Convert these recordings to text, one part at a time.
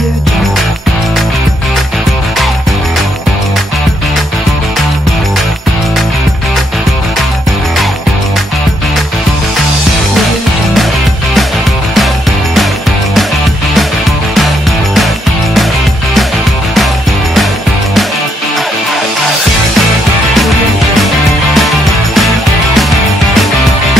what.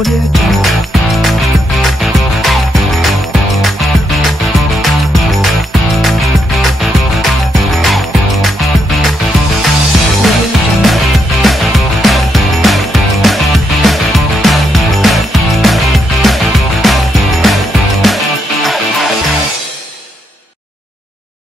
What did?